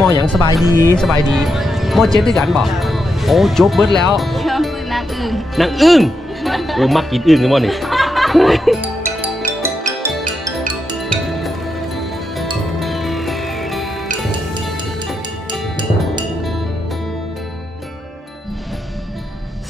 อันนี้อันนี้หมออย่างสบายดีสบายดีหมอเจ็ดด้วยกันบอกโอ้จบเบิดแล้วชอบซื้อนางอื่นนางอึ้งโอ้มักกินอึ้งกันบ่นี่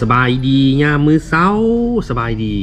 สบายดียามมือเช้าสบายดี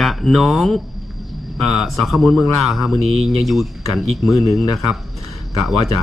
กะน้องเอ่อสาวขมูลเมืองลาวฮะมื้อนี้ยังอยู่กันอีกมื้อหนึงนะครับ กะว่าจะ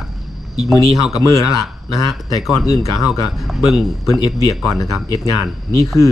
อีกมื้อนี้เฮากับมื้อแล้วล่ะนะฮะแต่ก่อนอื่นกะเฮาก็เบิ่งเพิ่นเอ็ดเวียกก่อนนะครับเอ็ดงานนี่คือ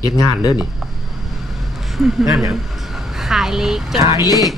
เอ็ดงานเด้อนี่งานหยังขายเล็กจนขายเลข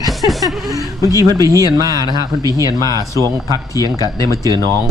เมื่อกี้เพิ่นไปเฮียนมานะฮะเพิ่นไปเฮียนมาช่วงพักเที่ยงกะได้มาเจอน้อง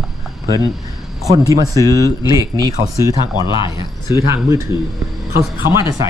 เพิ่นคนที่มาซื้อเลขนี้เขาซื้อทางออนไลน์ฮะซื้อทางมือถือ เขาเขามาแต่ใส่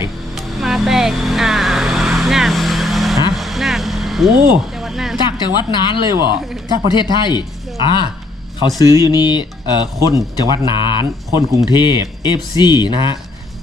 มาแตกอ่าน่านฮะน่านโอ้จังหวัดน่านจากจังหวัดนานเลยวะจากประเทศไทย อ่าเขาซื้ออยู่นี่เอ่อคนจังหวัดนาน คนกรุงเทพ FC นะฮะ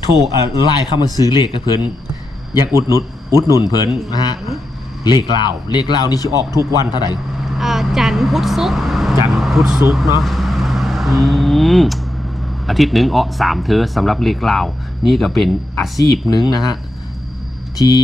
โทรเอ่อไลน์เข้ามาซื้อเลขกับเพิ่นอยากอุดหนุนอุดหนุนเพิ่นนะฮะเลขลาวเลขลาวนี่ชิออกทุกวันเท่าไหร่อ่าจันทร์พุธศุกร์จันทร์พุธศุกร์เนาะอืมอาทิตย์หนึ่งออกสามเธอสำหรับเลขลาวนี่ก็เป็นอาชีพหนึ่งนะฮะที่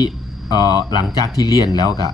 เอ่อหลังจากที่เรียนแล้วก็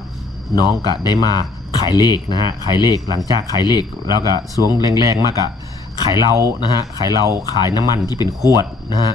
น้องก็ได้มา ขายเลขนะฮะขายเลขหลังจากขายเลขแล้วก็สวงแรงๆมากอะขายเรานะฮะขายเราขายน้ำมันที่เป็นขวดนะฮะ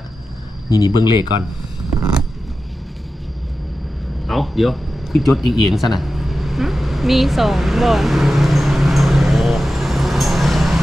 นี่นี่เบื้องเลขก่อนเอาเดี๋ยวคือจดอีกเอียงซะนะหึมีสองบอน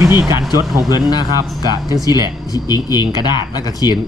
วิธีการจดของเพื่อนนะครับกะจังซี่แหละสิเองเองกระดาษแล้วก็เขียน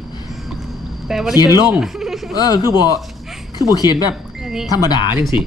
แต่ว่าได้เขียนลง เออคือบ่คือบ่เขียนแบบอันนี้ธรรมดาจังสิ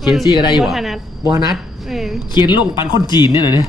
เขียนซี่ก็ได้อยู่บ่บ่ถนัด บ่นัด เออ เขียนลงปันคนจีนนี่น่ะเนี่ย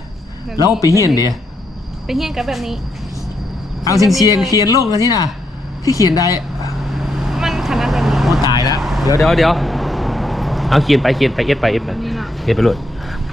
แล้วไปเฮียนเด้ไปเฮียนกับแบบนี้ เอาเสียงเสียงๆเขียนลงกันสิน่ะ ที่เขียนได้มันถนัดแบบนี้โอ้ตายแล้วเดี๋ยวเดี๋ยวเดี๋ยวเอาเขียนไปเขียนไปเอ็ดไปเอ็ดไปแบบนี้เนาะเอ็ดไปโลด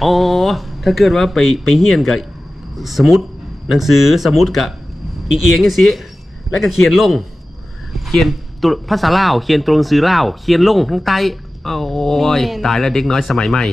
อ๋อถ้าเกิดว่าไปไปเฮียนกับสมุดหนังสือสมุดกับอีเอียงนี่สิแล้วก็เขียนลง เขียนตัวภาษาลาวเขียนตัวหนังสือลาวเขียนลงข้างใต้ โอ้ยตายแล้วเด็กน้อยสมัยใหม่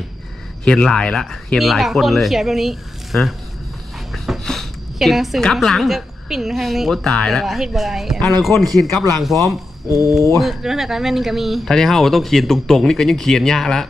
เขียนลายละเขียนลายคนเลยมีบางเขียนแบบนี้ ฮะ เขียนหนังสือกลับหลังจะปิ่นทางนี้โอ้ตายแล้วต่เฮ็ดบ่ได้อันนั้นคนเขียนกลับหลังพร้อม โอ้มือแล้วแต่การแม่นี่ก็มี ถ้าที่เฮาต้องเขียนตรงๆนี่ก็ยังเขียนยากละ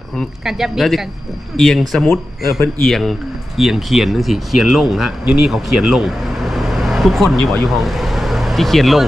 การจับบิแล้วดจะกัน เอียงสมุดเออเพิ่นเอียงเอียงเขียนจังซี่เขียนลงฮะอยู่นี่เขาเขียนลง ทุกคนอยู่บ่อยู่ห้อง ที่เขียนลง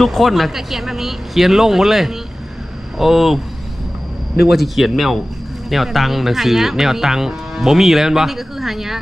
ทุกคนนะ ก็เขียนแบบนี้เขียนลงหมดเลยแบบนี้โอ้ นึกว่าจะเขียนแนวแนวตังหนังสือหายากแนวตังบ่มีแล้วแมันบ่นี่ก็คือหายะ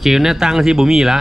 เขียนแนวตังที่บ่มีละ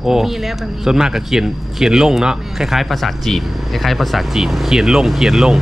โอ้มีแล้วแบบนี้ส่วนมากก็เขียนเขียนลงเนาะคแม่ล้ายๆภาษาจีนคล้ายๆภาษาจีน เขียนลงเขียนลง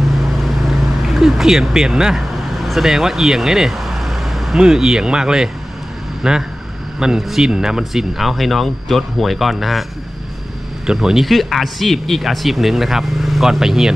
คือเขียนเปลี่ยนนะ แสดงว่าเอียงไงเนี่ยมือเอียงมากเลยนะ มันสิ้นนะมันสิ้นเอาให้น้องจดหวยก่อนนะฮะจดหวยนี่คืออาชีพอีกอาชีพหนึ่งนะครับ ก่อนไปเฮียน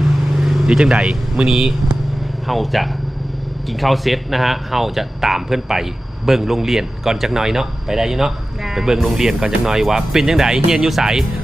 หรือจังใดมื้อนี้เฮาจะ กินข้าวเซตนะฮะเฮาจะตามเพื่อนไปเบิ่งโรงเรียนก่อนจักหน่อยเนาะไปได้อยู่เนาะได้ ไปเบิ่งโรงเรียนก่อนจักหน่อยว่า เป็นจังใดเฮียนอยู่ไส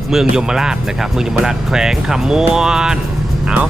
เมืองยมราชนะครับ เมืองยมราชแขวงคำม่วนเอา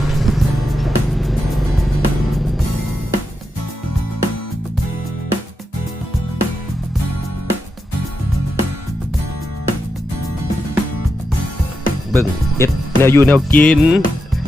เบิ่งเอ็ดแนวอยู่แนวกิน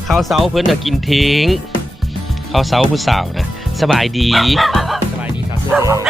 ข้าวเสาเพิ่นน่ะกินเทงข้าวเสาผู้สาวนะ สบายดี สบายดีครับเสื้อแดง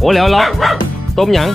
โอ้แล้วเหรอต้มหยัง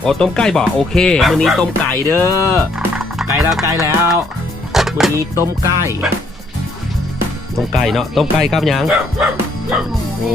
โอ้ต้มไก่บ่โอเคมื้อนี้ต้มไก่เด้อไก่แล้วไก่แล้วมื้อนี้ต้มไก่ต้มไก่เนาะต้มไก่ครับหยังโอ้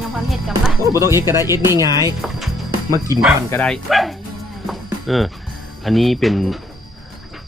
ยังพันเห็ดกับละโอ้บ่ต้องเอ็ดก็ได้เอ็ดง่ายๆมากินก่อนก็ได้เอออันนี้เป็น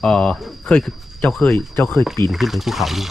เออเคย เจ้าเคย เจ้าเคยปีนขึ้นไปภูเขาดิ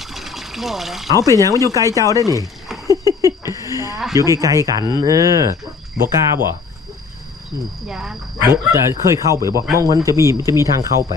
บ่เลยเอาเป็นอย่างมันอยู่ไกลเจ้าได้นี่ อยู่ไกลๆกัน เออบอกกล้าบ่ยานบ่แต่เคยเข้าไปบ่มองมันจะมีมันจะมีทางเข้าไป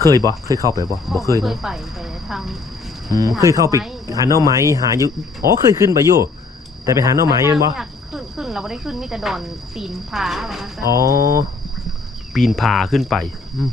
เคยบ่เคยเข้าไปบ่บ่เคยเคเนาะยไปไปทางอืมเคยเข้าไปหาหน่อไม้หาอยู่อ๋อเคยขึ้นไปอยู่แต่ไปหาหน่อไม้แมันบ่ขึ้นขึ้นเราไม่ได้ขึ้นมีแต่ดอนปีนผาอะไรนะอ๋อปีนผาขึ้นไปอืม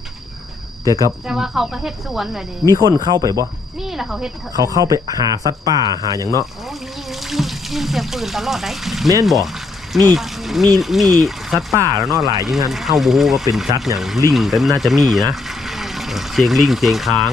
แต่กับแต่ว่าเขาก็เฮ็ดสวนแบบนี้มีคนเข้าไปบ่นี่แหละเขาเฮ็ดเขาเข้าไปหาสัตว์ป่าหาอย่างเนาะโอ้นี่นี่นี่ยินเสียงปืนตลอดได้แม่นบ่มีมีมีสัตว์ป่าแล้วเนาะหลายอย่างนั้นเฮาบ่ฮู้ว่าเป็นสัตว์หยังลิงแต่มันน่าจะมีนะเออเสียงลิงเสียงค้าง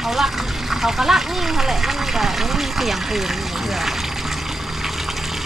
เขาลักเขาก็ลักนิ่งเขาแหละมันก็ยังมีเสียงปืนอยู่เพื่อ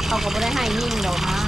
เขาก็ไม่ได้ให้นิ่งเดี๋ยวมา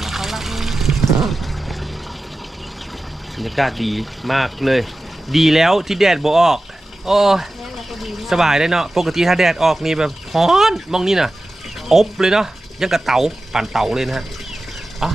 แล้วเขาลักนิ่ง บรรยากาศดีมากเลย ดีแล้วที่แดดบ่ออก โอ้สบายเลยเนาะปกติถ้าแดดออกนี่แบบร้อนมองนี่น่ะ อบเลยเนาะยังกระเตาปั่นเตาเลยนะฮะอะ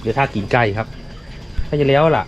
เดี๋ยวถ้ากินไก่ครับถ้าจะแล้วล่ะ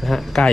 นะฮะไก่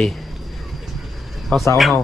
เขาเสาเฮา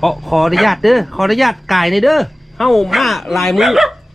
ขอขออนุญาตเด้อขออนุญาตไก่ในเด้อเฮามาลายมือ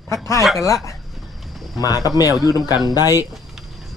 ทักทายกันละหมากับแมวอยู่นำกันได้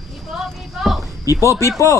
ปีโป้ปีโป้ปีโป้ปีโป้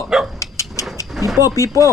ปีโป้ปีโป้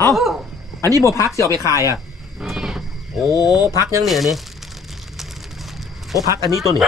เอาอันนี้โบพักเสียไปขายอะ โอ้พักยังเนี่ยนี่โอ้พักอันนี้ตัวนี้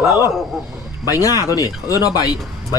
โอ้ใบง่าตัวนี้เอิ้นว่าใบใบ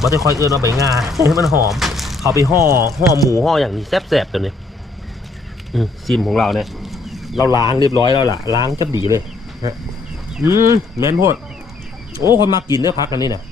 บ่ได้ค่อยเอิ้นว่าใบง่าให้มันหอม เขาไปห่อห่อหมูห่ออย่างนี้แซ่บๆตัวนี้อืมซิมของเราเนี่ยเราล้างเรียบร้อยแล้วล่ะล้างจับดีเลยฮะอืมแมนโพดโอ้คนมากินเนื้อพักกันนี่เนะ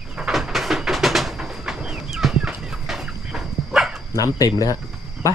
น้ำเต็มเลยฮะไป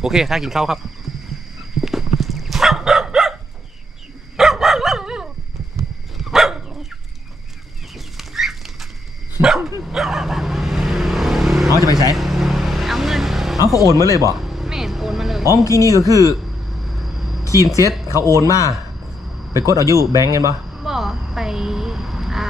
โอเคถ้ากินข้าวครับเอาจะไปใช้เอาเงิน เอาเขาโอนมาเลยบอกแม่นโอนมาเลยอ๋อเมื่อกี้นี่ก็คือทีมเซ็ตเขาโอนมาไปกดเอาอยู่แบงก์กันปะบอกไปอ่า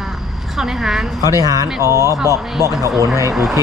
เข้าในร้านเขาในหารแม่นอ๋อเข้าบอกในบอกให้เขาโอนให้โอเค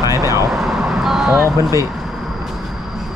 ไปไปไปเอาก็อ๋อเพิ่นไป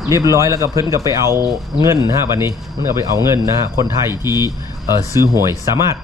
เรียบร้อยแล้วก็เพิ่นก็ไปเอาเงินนะฮะวันนี้เพิ่นก็ไปเอาเงินนะฮะคนไทยที่เอ่อซื้อหวยสามารถ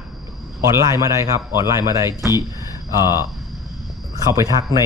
ออนไลน์มาได้ครับออนไลน์มาได้ที่เอ่อเข้าไปทักใน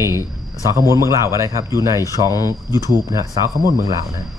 สาวขมวลเมืองลาวก็ได้ครับ อยู่ในช่อง YouTube นะฮะสาวขมวลเมืองลาวนะ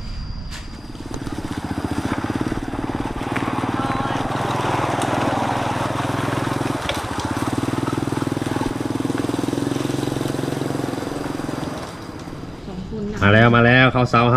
สองคุณนะ มาแล้วมาแล้ว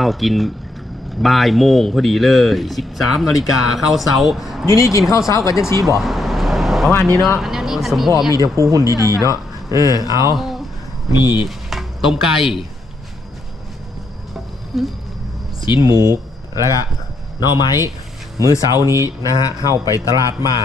ข้าวเช้าเฮากินบ่ายโมงพอดีเลย 13นาฬิกาข้าวเช้าอยู่นี่กินข้าวเช้ากันจังซีบ่ประมาณนี้เนาะสมพ่อมีแต่ผู้หุ่นดีๆเนาะเออเอามีต้มไก่ชิ้นหมูแล้วก็หน่อไม้มือเช้านี้นะฮะเฮาไปตลาดมา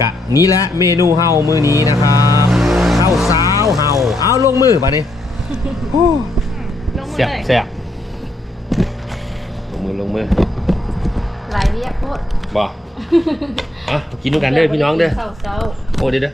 กะนี้แหละเมนูเฮามือนี้นะครับข้าวเช้าเฮาเอาลงมือป่ะนี่ลงมือแซ่บเลยแซ่บ ลงมือลงมือหลายเรียกโคตรบ่อะมากินด้วยกันเด้อพี่น้องเด้อเศร้าเศร้าโอ้เด้อเด้อ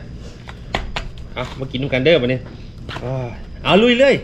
เอามากินด้วยกันเด้อมาเนี่ยเอาลุยเลย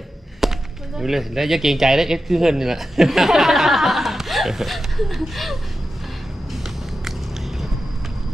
ลุยเลยแล้วอย่าเกรงใจได้เอฟคือเฮิร์นนี่แหละ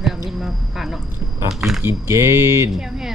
เดี๋ยวบินมาผ่านเนาะอะกินกินกินแค่แค่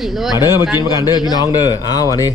สี่ร้อยมาเด้อมากินมากันเด้อพี่น้องเด้อเอาวันนี้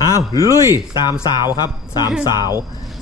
เอาลุยสามสาวครับสามสาว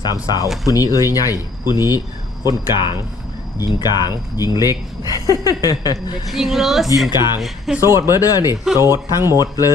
สามสาวผู้นี้เอ้ยใหญ่ผู้นี้คนกลาง ยิงกลาง ยิงเล็ก ยิงเลสยิงกลาง โสดเบอร์เดอร์นี่โสดทั้งหมดเล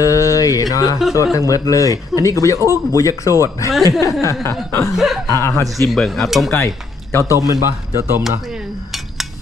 ยเนาะโสดทั้งหมดเลย อันนี้ก็บุยากโอ้บุยากโสดอ่าอ่าฮาจิซิมเบิงอะต้มไก่เจ้าต้มเป็นปะเจ้าต้มเนาะ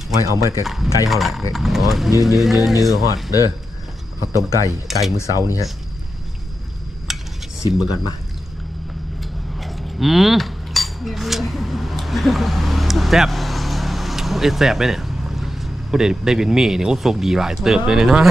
ไว้เอาไปกับไก่เท่าไหร่อ๋อยืนยืนยืนยืนฮอดเด้อเอาต้มไก่ไก่มือเสานี่ฮะซิมเบิงกันมาอืม แซ่บเอ็ดแซ่บไหมเนี่ยผู้ใดได้เป็นเม่เนี่ยโอ้โชคดีหลายเติบเลยเนาะ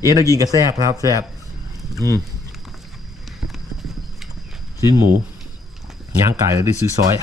เอ็นเรากินกับแซบครับแซบอืมชิ้นหมูย่างไก่เราได้ซื้อซอย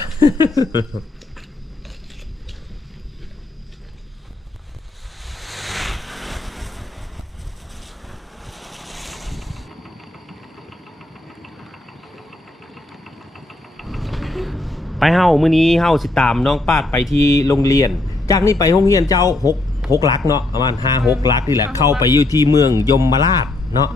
ไปเฮามื้อนี้เฮาสิตามน้องปาดไปที่โรงเรียน จากนี้ไปโรงเรียนเจ้าหกหกลักเนาะประมาณห้าหกลักนี่แหละเข้าไปอยู่ที่เมืองยมราชเนาะ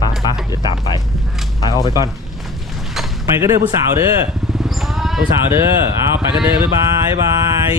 ไป้าป้าเดี๋ยวตามไปไปออกไปก่อน ไปก็เด้อผู้สาวเด้อผู้สาวเด้อเอาไปก็เด้อบ๊ายบายบ๊ายบาย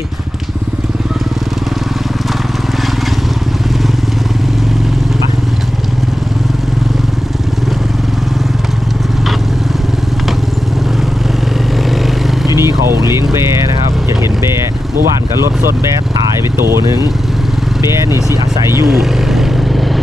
ไปที่นี่ เขาเลี้ยงแบนะครับจะเห็นแบเมื่อวานก็รถส้นแบตายไปตัวหนึงแบนี่สิอาศัยอยู่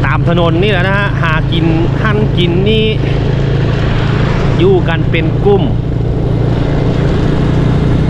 ตามถนนนี่แหละนะฮะหากินหั่นกินนี่อยู่กันเป็นกลุ่ม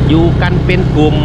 อยู่กันเป็นกลุ่ม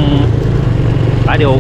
ไปเดี๋ยว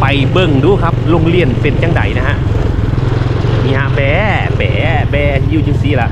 ไปเบิ้งดูครับโรงเรียนเป็นจังไดนะฮะนี่ฮะแบแบแบอยู่จังซี่ล่ะ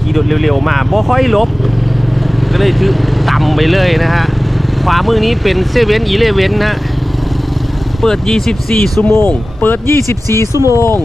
ขี่รถเร็วๆมาบ่ค่อยลบ ก็เลยถือต่ำไปเลยนะฮะ วามือนี้เป็นเซเว่นอีเลเว่นนะเปิด 24ชั่วโมง เปิด 24ชั่วโมง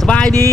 สบายดี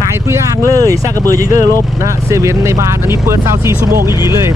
ขายทุกอย่างเลยซากกระเบือจะเลิลบนะเซเว่นในบ้าน อันนี้เปิด24ชั่วโมงอีหลีเลย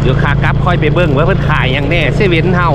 เดี๋ยวขากลับค่อยไปเบิ้งว่าเพิ่นขายอย่างแน่เซเว่นเฮา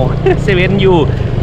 เซเว่นอยู่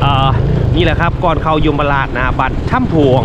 อ่อนี่แหละครับก่อนเข้ายมราชนะบัตรถ้ำพวง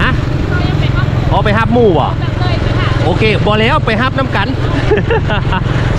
ฮะ เขายังเป็นครอบครัว อ๋อ ไปฮับหมู่บ่แบบเลยไปหาโอเคบอแล้วไปฮับน้ำกัน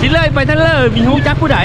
สิเลยไปท่านเลยมีฮู้จักผู้ใด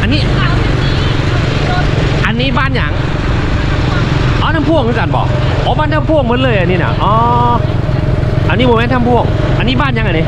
อันนี้ อันนี้บ้านหยังอ๋อน้ำพ่วงคือกันบอกอ๋อบ้านน้ำพ่วงหมันเลยอันนี้น่ะอ๋ออันนี้โมเมนต์น้ำพ่วง อันนี้บ้านยังอันนี้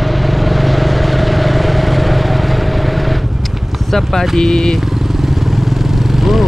สปาดีโอ้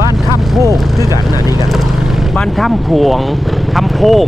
บ้านถ้ำโพงคือกันอันนี้กัน บ้านถ้ำพวงถ้ำโพง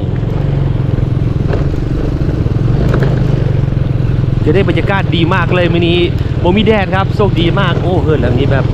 จะได้บรรยากาศดีมากเลยมื้อนี้โมมีแดดครับโชคดีมาก โอ้เฮิร์นหลังนี้แบบ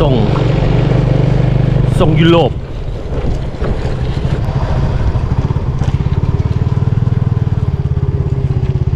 ส่งส่งยุโรป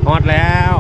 ฮอดแล้ว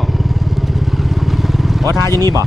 อ๋อทาอยู่นี่บ่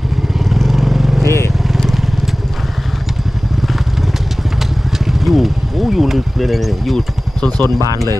โอเคอยู่โอ้อยู่ลึกเลยเลยเลยอยู่โซนๆบานเลย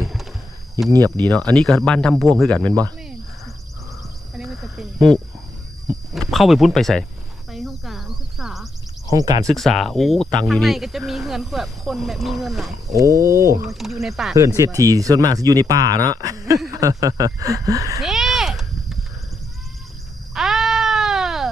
เงียบๆดีเนาะอันนี้ก็บ้านทำพ่วงคือกันเป็นบ่ แม่นอันนี้ก็จะเป็น หมู่เข้าไปพุ่นไปใส่ไปห้องการศึกษาห้องการศึกษาโอ้ตังอข้างยู่ในนี่ก็จะมีเงินแบบคนแบบมีเงินหลายโอ้อยู่ในป่าเพื่อนเศรษฐีส่วนมากจะอยู่ในป่าเนาะนี่เออ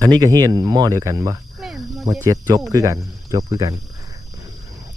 อันนี้ก็เฮียนหม้อเดียวกันปะแม่นหมาเจ็ดจบคือกัน จบคือกัน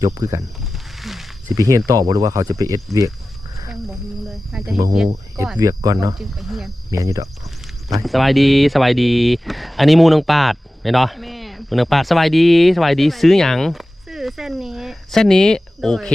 จบคือกัน สิไปเฮียนต่อบ่รู้ว่าเขาจะไปเอ็ดเวียก ยังบ่ฮู้เลยน่าจะบ่ฮู้เฮ็ดเฮ็ดเวียกก่อนเนาะจึงไปเฮียนเมียนี่ดอกไปสบายดีสบายดี อันนี้หมูนางปาดเห็นเนาะแม่นหมูนางปาดสบายดีสบายดีซื้อหยังซื้อเส้นนี้ เส้นนี้โดยโอเค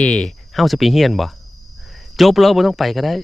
เฮาจะไปเฮียนบ่จบแล้วบ่ต้องไปก็ได้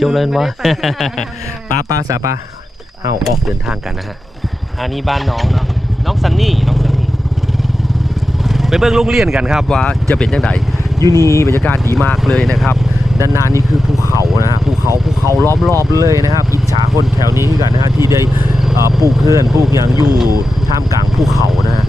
จบเลยบ่ไม่ได้ไปหาทำงานป้าป้าสาป้าเอาออกเดินทางกันนะฮะ อันนี้บ้านน้องเนาะน้องซันนี่น้องซันนี่ไปเบิ่งโรงเรียนกันครับว่าจะเป็นยังไงอยู่นี่บรรยากาศดีมากเลยนะครับ ด้านหน้านี่คือภูเขานะฮะภูเขาภูเขาล้อมรอบเลยนะครับอิจฉาคนแถวนี้คือกันนะฮะที่ได้ปลูกเพื่อนปลูกอย่างอยู่ท่ามกลางภูเขานะฮะ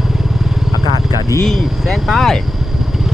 อากาศก็ดีแซงใต้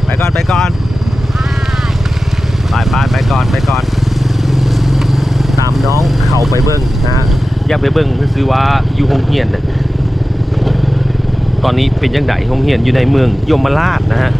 ไปก่อนไปก่อนไปไปไปก่อนไปก่อน ตามน้องเขาไปเบิ้งนะฮะอยากไปเบิ้งคือว่าอยู่โรงเรียนน่ะตอนนี้เป็นยังไงโรงเรียนอยู่ในเมืองยมราชนะฮะ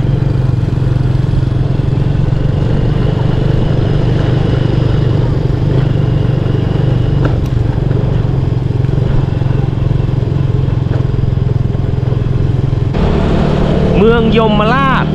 ยมราช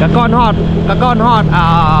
กระก้อนฮอดกระก้อนฮอดอ่า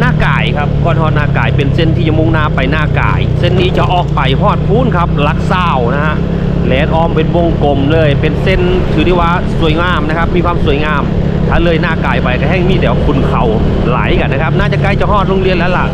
หน้ากายครับก้อนฮอดหน้ากาย เป็นเส้นที่จะมุ่งหน้าไปหน้ากาย เส้นนี้จะออกไปฮอดพูนครับลักเศร้านะฮะแหลนออมเป็นวงกลมเลย เป็นเส้นถือได้ว่าสวยงามนะครับ มีความสวยงาม ถ้าเลยหน้ากายไปก็แห้งมีแต่คุณเขาไหลกันนะครับ น่าจะใกล้จะฮอดโรงเรียนแล้วล่ะ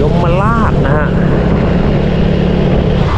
ยมราชนะฮะ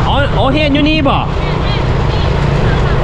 อ๋ออ๋อเห็นอยู่นี่บ่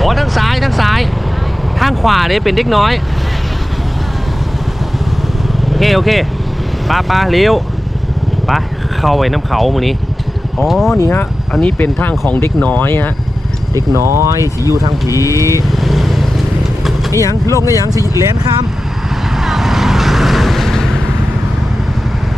อ๋อทางซ้ายทางซ้าย ทางขวาเนี่ยเป็นเด็กน้อย โอเคโอเคป้าป้าเร็วไปเข้าไปน้ำเขามือนี้ อ๋อ นี่ฮะ อันนี้เป็นทางของเด็กน้อยฮะ เด็กน้อยสิอยู่ทางผีไอ้ยังลงไอ้ยังสิแลนข้าม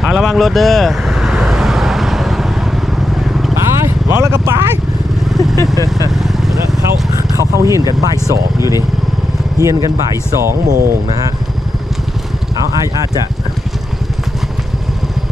อาระวังรถเด้อไปรอแล้วก็ไป เขาเขาเข้าเฮียนกันบ่ายสองอยู่นี่เฮียนกันบ่ายสองโมงนะฮะเอาอาอาจจะ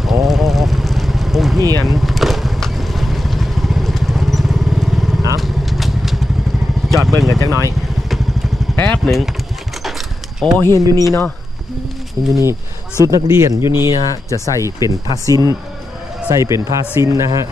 โอ้คงเฮียนจอดเบิ่งกันจักหน่อยแป๊บหนึ่งอ๋อเฮียนอยู่นี่เนาะเฮียนอยู่นี่สุดนักเรียนอยู่นี่นะฮะจะใส่เป็นผ้าสิ้นใส่เป็นผ้าสิ้นนะฮะ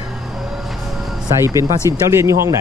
ใส่เป็นผ้าสิ้นเจ้าเรียนอยู่ห้องไหน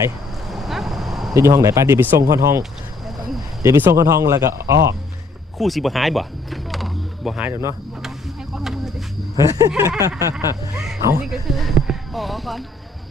เรียนอยู่ห้องไหนป้าเดี๋ยวไปส่งเข้าห้อง เดี๋ยวไปส่งเข้าห้องแล้วก็อ้อคู่สิบ่หายบ่บ่หายเดี๋ยวเนาะให้ข้อมือดิเอานี่ก็คือขอก่อน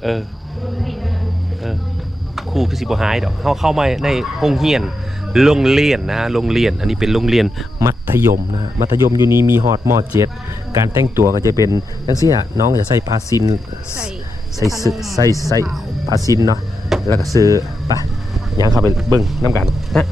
เออเออครูคือสิบหายดอกเข้าเข้ามาในโรงเรียนโรงเรียนนะโรงเรียนอันนี้เป็นโรงเรียนมัธยมนะมัธยมอยู่นี้มีฮอดมเจ็ดการแต่งตัวก็จะเป็นจังซี่อะน้องจะใส่ผ้าซินใส่ใส่สึใส่ใส่ผ้าซินเนาะ แล้วก็ซื้อไปยังเข้าไปเบิ่งน้ำกันนะ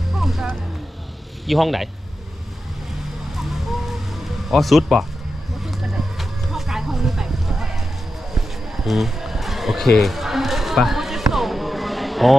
อยู่ห้องไหนอ๋อสุดป่ะอืมโอเคไปะอ๋อ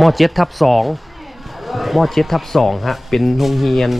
มอเจ็ดทับสองมอเจ็ดทับสองฮะ เป็นโรงเรียน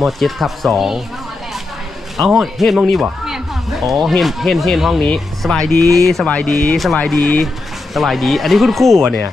มอเจ็ดทับสองอแล้วเอาเห็นห้องนี้บ่ องอ๋อเห็นเห็นเห็นห้องนี้ สบายดีสบายดีสบายดีสบายดี อันนี้คุณครู่วะเนี่ย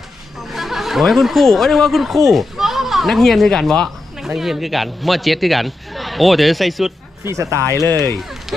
โอ้ยคุณครู่โอ้ยนึกว่าคุณครู่ นักเรียนคือกันวะนักเรียนคือกันมเจ็ดคือกัน โอ้เดี๋ยวใส่ชุดฟรีสไตล์เลย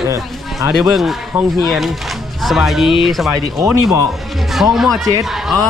เออเอาเดี๋ยวเบิ่งห้องเรียนสบายดีสบายดีโอ้นี่บอกห้องมเจ็ดอ๋อ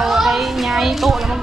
โต๊ะได้ไงโต๊ะแล้วมัน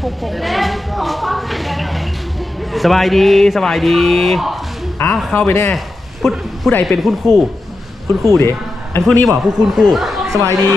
ผูกผงเลยสบายดีสบายดีอ้าวเข้าไปแน่ผู้ผู้ใดเป็นคุณครู คุณครูเดี๋ยอันผู้นี้บอกผู้คุณครูสบายดี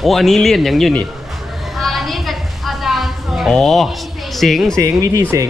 โอ้อันนี้เลี่ยนอย่างอยืนนี่อันนี้กับอาจารย์สอนอ๋อเสียงเสียงวิธีเสียง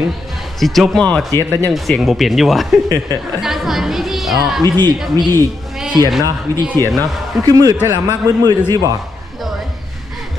สิจบมอเจ็ดแล้วยังเสียงโบเปลี่ยนอยู่วะอาจารย์สอนวิธีอ๋อวิธีวิธีเขียนเนาะวิธีเขียนเนาะมันคือมืดใช่หรือมากมืดมืดจังซี่บอกโดย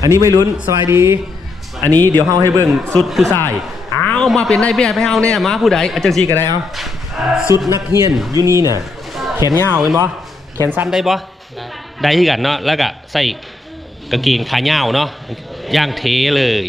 อันนี้ไม่ลุ้นสบายดี อันนี้เดี๋ยวเฮาให้เบิ่งสุดผู้ชายอ้าวมาเป็นนายแบบให้เฮาแน่มาผู้ใดอาจารย์ซีก็ได้เอาสุดนักเรียนอยู่นี่น่ะแขนยาวเป็นบ่ แขนสั้นได้บ่ได้ที่กันเนาะแล้วก็ใส่กางเกงขายาวเนาะย่างเทเลย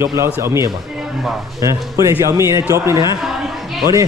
จบแล้วสิเอาเมียบ่บอกฮะผู้ใดสิเอาเมียนะจบนี่นะโอ้ดิ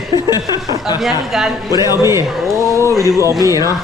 เอาเมียคือกันผู้ใดเอาเมียโอ้ยดูเอาเมียเนาะ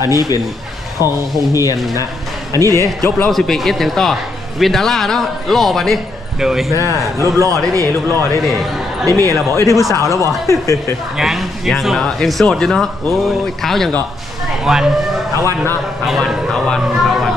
อันนี้เป็นห้องโรงเรียนนะอันนี้เดี๋ยวจบแล้วสิไปเอสอย่างต่อเวนดาร่าเนาะล่อป่ะนี่ โดยน่ารูปล่อได้นี่รูปล่อได้นี่นี่เมียเราบอกเอ้ยที่ผู้สาวแล้วบอกยังยังสู้เนาะยังโสดอยู่เนาะโอ้ยเท้ายังเกาะวันเท้าวันเนาะเท้าวันเท้าวันเท้าวัน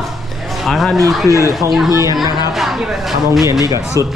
อ่าท่านี้คือห้องเฮียนนะครับทำห้องเฮียนนี่ก็สุด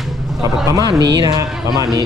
ประมาณนี้นะฮะประมาณนี้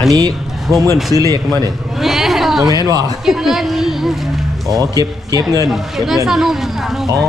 อันนี้พวกเงินซื้อเลขมาเนี่ยแม่โมเมนต์บ่เก็บเงินอ๋อเก็บเก็บเงินเก็บเงินเงินสนุกอ๋อ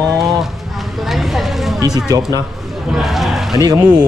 ยี่สิจบเนาะ อันนี้ก็หมู่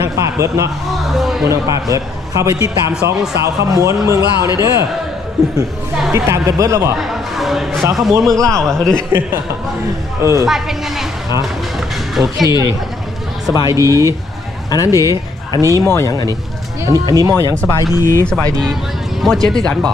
นั่งปาดเบิร์ดเนาะหมู่นั่งปาดเบิร์ดเข้าไปติดตามสองสาวขมวนเมืองลาวเลยเด้อติดตามกันเบิร์ดแล้วบ่สาวขมวนเมืองลาวอะเด้อเออบัตรเป็นเงินไงอะโอเค สบายดี อันนั้นดิอันนี้หม้อหยังอันนี้ อันนี้อันนี้หม้อหยังสบายดีสบายดีหม้อเจ็ดด้วยกันบ่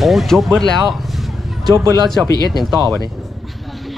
โอ้จบเบิร์ดแล้วจบเบิร์ดแล้วจะเอาไปเอสอย่างต่อบ่นี่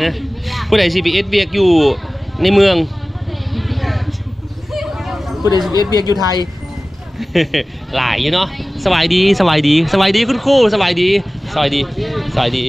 ฮะผู้ใด CPS เวียกอยู่ในเมือง ผู้ใด CPS เวียกอยู่ไทย หลายอยู่เนาะสบายดีสบายดีสบายดีคุณครูสบายดีสบายดีสบายดี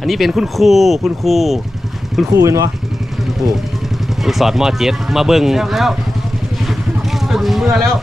อันนี้เป็นคุณครูคุณครูคุณครูเป็นวะคุณครูครูสอนมอเจ็ดมาเบิ่งแล้วแล้วถึงเมื่อแล้ว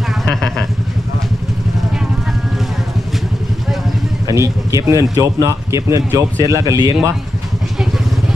อันนี้เก็บเงินจบเนาะเก็บเงินจบเสร็จแล้วก็เลี้ยงบ่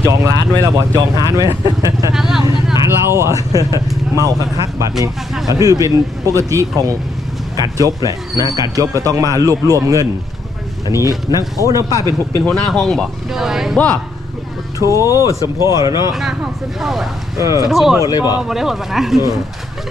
จองร้านไว้แล้วบ่จองร้านไว้ร้านเรานั่นร้านเราอะ เมาคักๆบัตรนี้ ก็คือเป็นปกติของการจบแหละนะการจบก็ต้องมารวบรวมเงิน อันนี้นั่งโอ้นั่งป้าเป็นหัวเป็นหัวหน้าห้องบ่โดยบ่โธ่สมพ่อแล้วเนาะหน้าห้องสุดโหดเออสมโหดเลยบ่บ่ได้โหดปะนะเออ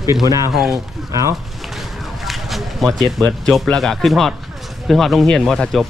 เป็นหัวหน้าห้องเอามเจ็ดเบิดจบแล้วก็ขึ้นฮอดขึ้นฮอดโรงเรียนบ่ถ้าจบ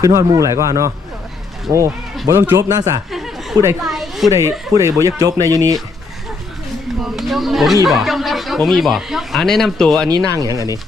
ขึ้นฮอดหมู่หลายกว่าเนาะโอ้บ่ต้องจบนะสะผู้ใดผู้ใดผู้ใดบ่อยากจบในอยู่นี้ บ่มีบ่บ่มีบ่อ่าแนะนำตัวอันนี้นั่งหยังอันนี้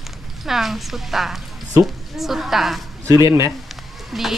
นางสุตตา ซุกสุตตา ซื้อเรียนไหมดี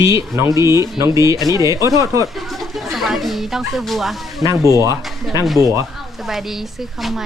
ดีน้องดีน้องดีอันนี้เด้โอ้โทษโทษสบายดีต้องซื้อบัวนั่งบัวนั่งบัวสบายดีซื้อคำไหม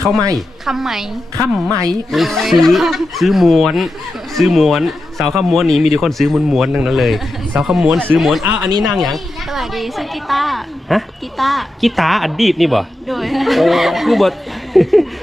เข้าไม่คำไหมค่ำไหมเอ้ยซื้อซื้อมวน ซื้อมวน สาวข้ามม้วนนี้มีแต่คนซื้อม้วนๆทั้งนั้นเลย สาวข้ามม้วนซื้อม้วนอ้าวอันนี้นั่งหยังสวัสดีซื้อกีตาร์ฮะกีตาร์กีตาร์อดีตนี่บ่โดยโอ้คือบท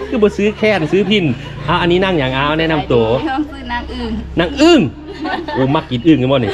คือบทซื้อแค่นซื้อพินอ้าวอันนี้นั่งหยังอ้าวแนะนำตัวต้องซื้อนางอื่นนางอึ้งโอ้มักกินอึ้งกันบ่นี่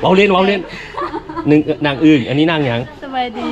เว้าเล่นเว้าเล่นหนึ่งนางอึ้งอันนี้นางหยัง สวัสดี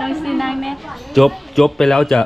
น้องซื้อนางแม่จบจบไปแล้วจะ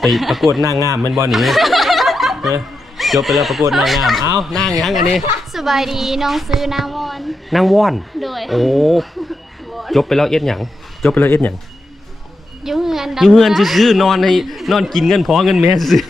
ไปประกวดนางงามแมันบ่หนีเออ จบไปแล้วประกวดนางงาม เอ้านางหยังอันนี้ สบายดีน้องซื้อนางวอนนางว่อน โดยโอ้ จบไปแล้วเอ็ดหยัง จบไปแล้วเอ็ดหยังยุ่งเงินอยู่เฮือนซื้อๆนอนให้นอนกินเงินพอเงินแม่ซื้อ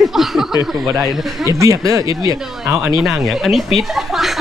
บ่ได้นะเอ็ดเวียกเด้อเอ็ดเวียก เอาอันนี้นางหยังอันนี้ปิด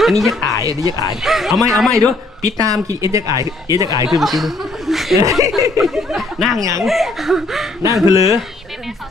อันนี้ยักอาย อันนี้ยักอาย เอาไม่เอาไม่ด้วยปิดตามกินเอ็ดยักอาย เอ็ดยักอายขึ้นไปกินนางหยังนางเพลือ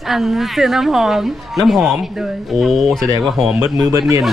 อันซื้อน้ำหอม น้ำหอม โดย โอ้แสดงว่าหอมเบิดมือเบิดเงิน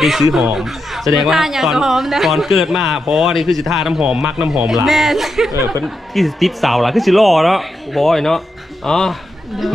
ได้ซื้อหอม แสดงว่าทานอย่างตอนหอมนะ ตอนเกิดมาพอนี่คือสิท่าน้ำหอมมักน้ำหอมหลายแม่น เออเป็นที่ติดเสาหลายคือสิล่อเนาะบอยเนาะอ๋อ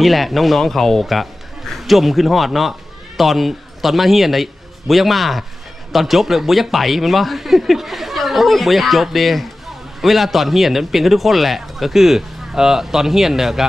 นี่แหละน้องๆเขากะจมขึ้นฮอดเนาะตอนตอนมาเฮียนไอ้บุยักมาตอนจบเลยบุยักไปแมันบ่ โอ้ยบุยักจบเดเวลาตอนเฮียนเนี่ยมันเปลี่ยนกันทุกคนแหละ ก็คือเอ่อตอนเฮียนเนี่ยก็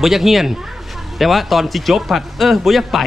บุยักเฮียน แต่ว่าตอนสิจบผัดเออบุยักไป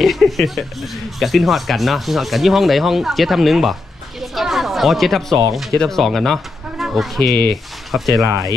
ก็ขึ้นฮอดกันเนาะขึ้นฮอดกันที่ห้องไหนห้องเจ็ดทับหนึ่งบ่อ๋อเจ็ดทับสองเจ็ดทับสองกันเนาะโอเคขอบใจหลาย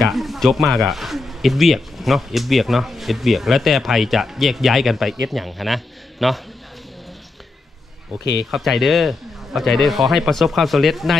กะจบมากอะเอ็ดเวียกเนาะเอ็ดเวียกเนาะเอ็ดเวียกแล้วแต่ภัยจะแยกย้ายกันไปเอ็ดหยังหั้นนะเนาะโอเคขอบใจเด้อขอบใจเด้อขอให้ประสบความสำเร็จใน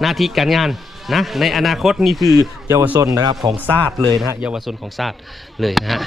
หน้าที่การงานนะในอนาคตนี่คือเยาวชนนะครับของชาติเลยนะฮะเยาวชนของชาติเลยนะฮะ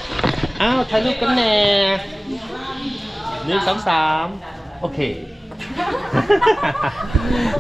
อ้าวถ่ายรูปกันแน่หนึ่งสองสามโอเค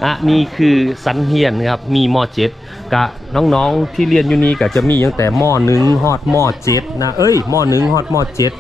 อะนี่คือสันเฮียนนะครับมีมอเจ็ดกะน้องๆที่เรียนอยู่นี่ก็จะมีตั้งแต่มหนึ่งฮอดมเจ็ดนะเอ้ยมหนึ่งฮอดมเจ็ด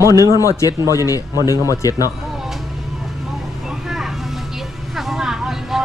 มหนึ่งฮอดมเจ็ดมอยู่นี่มหนึ่งฮอดมเจ็ดเนาะ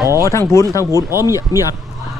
อ๋อทางพุ้นทางพุ้นอ๋อมีมี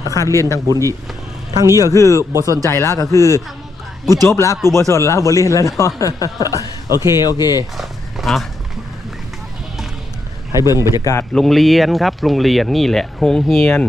อาคารเรียนทางพุ้นอีกทางนี้ก็คือบทสนใจแล้วก็คือ กูจบแล้วกูบทสนแล้วบทเรียนแล้วเนาะโอเคโอเคอะให้เบิ่งบรรยากาศโรงเรียนครับ โรงเรียนนี่แหละโรงเรียน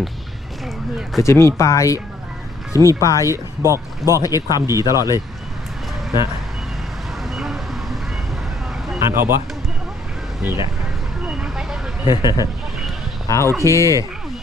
ก็จะมีป้ายจะมีป้ายบอกบอกให้เอ็ดความดีตลอดเลยนะอ่านออกปะนี่แหละอ่าโอเค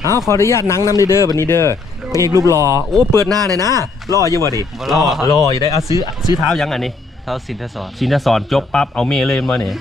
เอาขออนุญาตหนังนำเด้อบันนี้เด้อ พระเอกรูปหล่อโอ้เปิดหน้าเลยนะรออยู่บ่ดิบ่รอรออยู่ได้เอาซื้อซื้อเท้ายังอันนี้เท่าสินทศรชินสอนจบปั๊บเอาเมย์เลยมาเนี่ย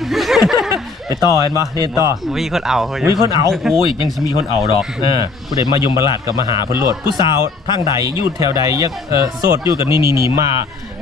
ไปต่อเห็นปะเรียนต่อ มีคนเอาเขามีคนเอาโอ้ยยังสิมีคนเอาดอกเออผู้ใดมายมบลาดกับมาหาเพิ่นโลดผู้สาวทางใดอยู่แถวใดยังเออโสดอยู่กับนี่นี่นี่มา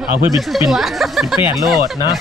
เอาเพื่อเป็นเป็นเป็นแฟนโลดนะ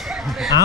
เอา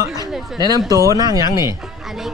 แนะนำตัวนั่งหยังนี่อเล็ก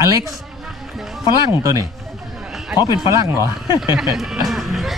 อเล็กซ์ฝรั่งตัวนี่ เพราะเป็นฝรั่งเหรอ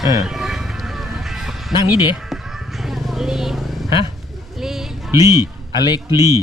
เออ นั่งนี้เด้ลีฮะ ลีลี่อเล็กลี่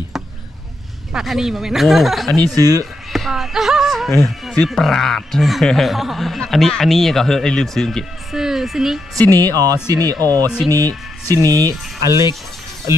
ปัทนีมาเป็นโอ้ อันนี้ซื้อปอดเออซื้อปราด อันนี้ อันนี้ยังก็เฮ้ยไอ้ลืมซื้อเมื่อกี้ซื้อซินิซินีอ๋อซินีโอซินีซินีอเล็ก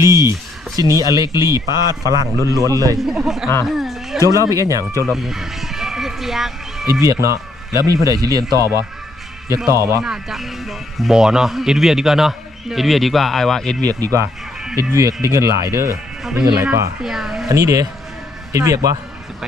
ลี่ซินีอเล็กลี่ป้าดฝรั่งล้วนๆเลย อะ โจบแล้วไปเอ็นอย่างโจบแล้วไปเอ็นหยังเฮ็ดเวียกเอ็ดเวียกเนาะ แล้วมีผู้ใดสิเรียนต่อบ่อยากต่อบ่น่าจะบอกบ่เนาะเอ็ดเวียกดีกว่าเนาะเอ็ดเวียกดีกว่าไอ้ายว่าเอ็ดเวียกดีกว่าเอ็ดเวียกได้เงินหลายเด้อได้เงินหลายกว่า เสียงอันนี้เด้เอ็ดเวียกบ่ไป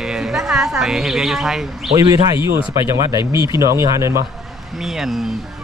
ไปเฮเวียอยู่ไทย โอ้ยเอ็ดเวียกไทยอยู่สิไปจังหวัดใดมีพี่น้องอยู่หาเนินบ่มีอัน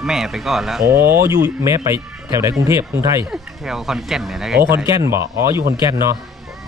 แม่ไปก่อนแล้วโอ้อยู่แม้ไปแถวไหนกรุงเทพกรุงไทย แถวคอนแก่นเนี่ยนะโอ้ขอนแก่นบ่อ๋ออยู่ขอนแก่นเนาะ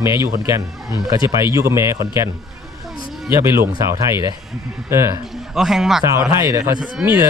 แม่อยู่ขอนแก่นอืมก็จะไปอยู่กับแม่ขอนแก่นอย่าไปหลงสาวไทยเลยเออ โอ้แห้งมากสาวไทยเนี่ยเขามีแต่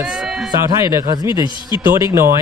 สาวไทยเนี่ยเขามีแต่ขี้โตเด็กน้อย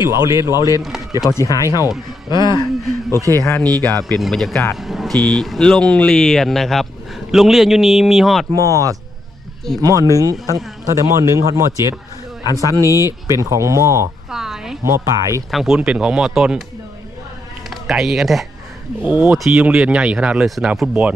อยู่เอาเลนเอาเลนเดี๋ยวเขาสิหายเฮาเอ้อโอเคฮะนี่ก็เป็นบรรยากาศที่โรงเรียนนะครับ โรงเรียนอยู่นี้มีฮอดมอมอหนึ่งตั้งตั้งแต่มอหนึ่งฮอดมอเจ็ดอันสั้นนี้เป็นของมอฝ่ายมอปลายทางพุ้นเป็นของมอต้นโดยไกลกันแท้โอ้ทีโรงเรียนใหญ่ขนาดเลยสนามฟุตบอล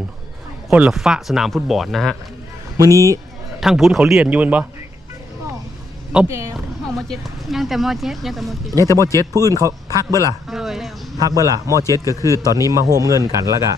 คนละฟ้าสนามฟุตบอลนะฮะมื้อนี้ ทางพุ้นเขาเรียนอยู่แมันบ่เอาเจห้องมาจิตยังแต่มอเจ็ดยังแต่มาจิตยังแต่มอเจ็ดผู้อื่นเขาพักเบิ่ล่ะ โดยพักเบิ่ล่ะมอเจ็ดก็คือตอนนี้มาโฮมเงินกันแล้วก็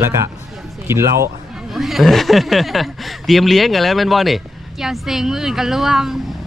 แล้วก็กินเหล้า เตรียมเลี้ยงกันแล้วแม่นบ่นี่ เกี่ยวเซ็งมืออื่นก็ร่วม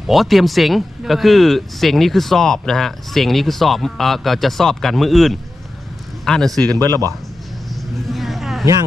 อ๋อเตรียมเสงโดย ก็คือเสงนี่คือสอบนะฮะเสงนี่คือสอบเอ่อก็จะสอบกันมืออื่น อ่านหนังสือกันเบิดแล้วบ่ยัง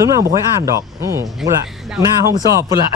สำนักบ่ค่อยอ่านดอก อืมพุ่นละหน้าห้องสอบพุ่นละ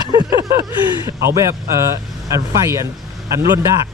เอาแบบเอ่ออันไฟอันอันล้นดาก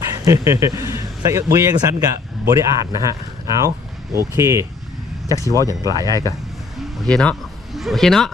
ใส่เบยงสันกะบ่ได้อ่านนะฮะ เอาโอเค จักสิเว่าอย่างหลายไอ้กะโอเคเนาะโอเคเนาะ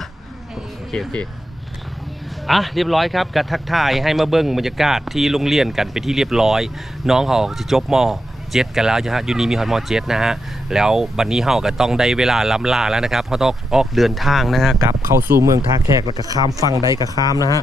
โอเคโอเคอะเรียบร้อยครับกระทักทายให้มาเบิ้งบรรยากาศที่โรงเรียนกันไปนที่เรียบร้อย น้องเขาจะจบม เจ็ดกันแล้วนะฮะยูนี่มีฮอตมอเจ็ดนะฮะแล้วบันนี้เฮาก็ต้องได้เวลาล้ำลาแล้วนะครับเขาะต้องออกเดินทางนะฮะกลับเข้าสู่เมืองท่าแขกแล้วก็ข้ามฝั่งใดก็ข้ามนะฮะ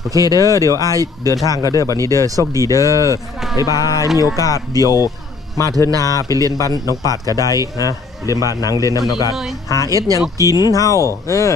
โอเคเด้อเดี๋ยวไอายเดินทางกันเด้อบันนี้เด้อโชคดีเด้อบ๊ายบายมีโอกาสเดี๋ยวมาเทินนาไปเรียนบ้านน้องปาดก็ได้นะเรียนบ้านหนังเรียนน้ำน้องกาดหาเอสยังกินเฮาเออ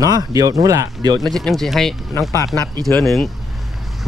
เนาะเดี๋ยวนู่นล่ะเดี๋ยวนั่นจะยังจะให้น้องปาดนัดอีกเถือหนึ่ง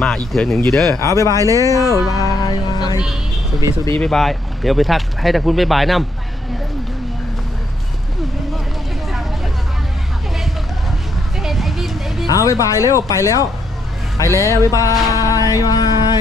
มาอีกเถือหนึ่งอยู่เด้อเอาบ๊ายบายเร็วบ๊ายบาย สวัสดีสวัสดีบ๊ายบาย เดี๋ยวไปทักให้ทักคุณบ๊ายบายน้ำเอาบ๊ายบายเร็วไปแล้ว ไปแล้วบ๊ายบายบ๊ายบาย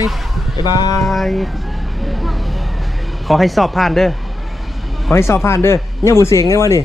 บ๊ายบายขอให้สอบผ่านเด้อขอให้สอบผ่านเด้อยังบูเสียงไงวะนี่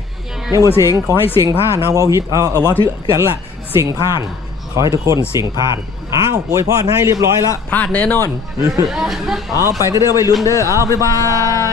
ยังบูเสียงขอให้เสียงผ่านเอาเวาฮิตเอาเอาว่าถือกันละเสียงผ่าน ขอให้ทุกคนเสียงผ่าน อ้าวอวยพรให้เรียบร้อยแล้วผ่านแน่นอน เอาไปก็เด้อไปลุ้นเด้อ เอาบ๊ายบา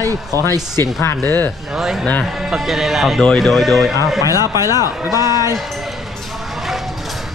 ย ขอให้เสียงผ่านเด้อโอ้ยนะ ขอบใจหลายเอาโดยโดยโดยเอาไปแล้วไปแล้วบ๊ายบาย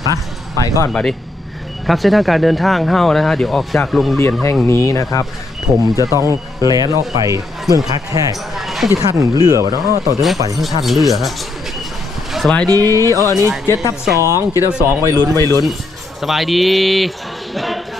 ไปไปก่อนไปดิ ครับเส้นทางการเดินทางเฮ้านะฮะเดี๋ยวออกจากโรงเรียนแห่งนี้นะครับ ผมจะต้องแล่นออกไปเมืองทักแขกไม่จะท่านเรือวะเนาะต่อจะต้องไปให้ท่านเรือฮะ สบายดีเอออันนี้เจ็ดทับสองเจ็ดทับสองวัยรุ่นวัยรุ่น สบายดี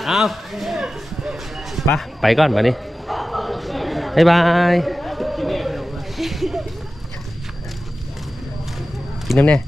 เอาไปไปก่อนวันนี้บ๊ายบาย กินน้ำแน่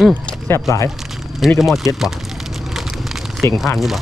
อืมแซ่บหลาย อันนี้ก็หมอเจ็ดบ่ะเจ๋งผ่านอยู่บ่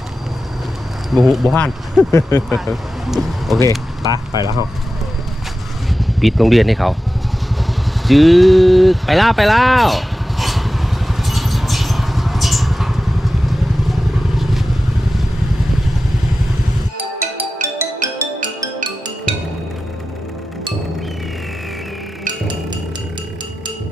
บูหูบูผ่าน โอเค ไป ไปแล้วเฮา ปิดโรงเรียนให้เขาจื๊อไปแล้วไปแล้ว